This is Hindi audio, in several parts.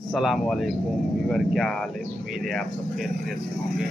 असलकुम वीवर क्या हाल है? उम्मीद है आप सब खैर खैर से होंगे।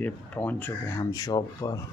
ये पहुँच चुके हैं हम शॉप पर।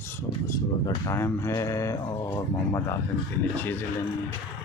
सुबह सुबह का टाइम है और मोहम्मद आज़म के लिए चीज़ें लेनी है।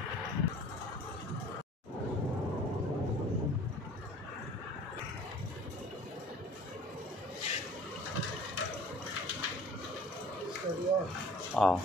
तो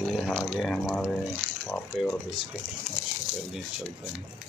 ये आ गए हमारे पापे और बिस्किट। अच्छा चलिए चलते हैं।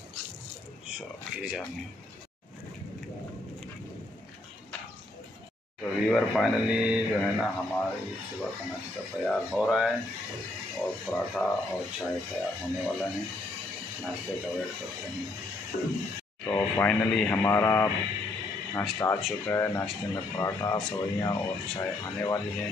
शॉप ये जाने। तो वीवर फाइनली जो है ना, हमारी सुबह का नाश्ता तैयार हो रहा है और पराठा और चाय तैयार होने वाला है। नाश्ते का वेट करते हैं। तो फाइनली हमारा नाश्ता आ चुका है। नाश्ते में पराठा, सवैयाँ और चाय आने वाली है।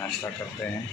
नाश्ता करते हैं।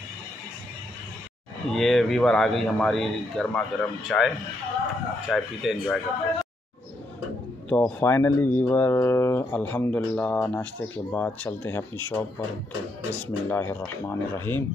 ये वीवर आ गई हमारी गर्मा गर्म चाय। चाय पीते एंजॉय करते हैं। तो फाइनली वीवर अल्हम्दुलिल्लाह, नाश्ते के बाद चलते हैं अपनी शॉप पर। तो बिस्मिल्लाहिर्रहमानिर्रहीम।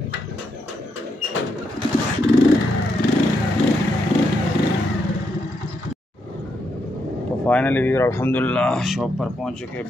फाइनली वीर अल्हम्दुलिल्लाह शॉप पर पहुँच चुके हैं। और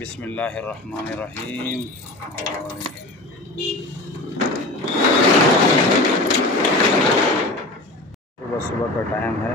सुबह सुबह का टाइम है।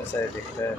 ऐसा ही दिखता है।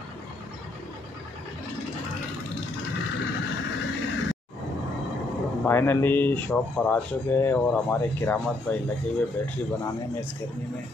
फाइनली शॉप पर आ चुके हैं और हमारे किरामत भाई लगे हुए बैटरी बनाने में, इस गर्मी में।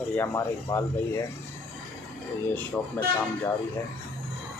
और ये हमारे इकबाल भाई है। तो ये शॉप में काम जारी है।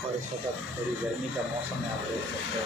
और इस वक्त थोड़ी गर्मी का मौसम है आप देख सकते हैं।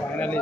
फाइनली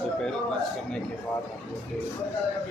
दोपहर लंच करने के बाद हम लोग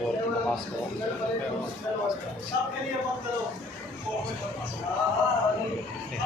और नमाज़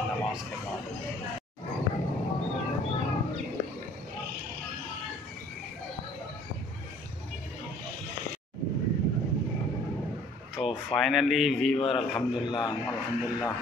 नमाज़ के बाद। तो फाइनली वीवर अल्हम्दुलिल्लाह अल्हम्दुलिल्लाह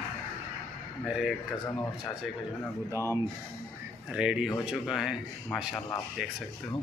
मेरे कज़न और चाचे का जो है ना गोदाम रेडी हो चुका है। माशाल्लाह आप देख सकते हो।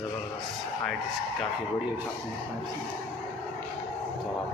ज़बरदस्त हाइट काफ़ी बड़ी है तो आप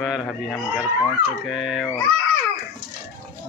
वीवर अभी हम घर पहुँच चुके हैं और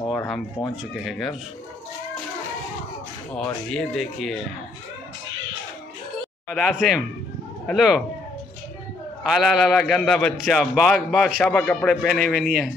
और हम पहुँच चुके हैं घर। और ये देखिए। आसिम, हेलो। आला आला गंदा बच्चा। बाग बाग, शाबा कपड़े पहने हुए नहीं है।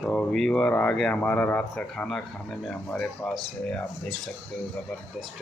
तो वीवर आ गया हमारा रात का खाना। खाने में हमारे पास है, आप देख सकते हो, ज़बरदस्त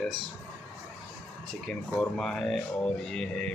चिकन कौरमा है और ये है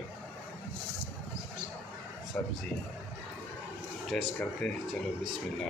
सब्ज़ी टेस्ट करते हैं, चलो बिस्मिल्लाह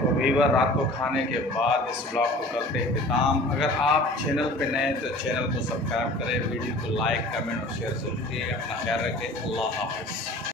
तो वीवर रात को खाने के बाद इस ब्लॉग को करते हैं इख्ताम अगर आप चैनल पे नए तो चैनल को सब्सक्राइब करें, वीडियो को लाइक कमेंट और शेयर ज़रूर करिए अपना ख्याल रखें। अल्लाह हाफ़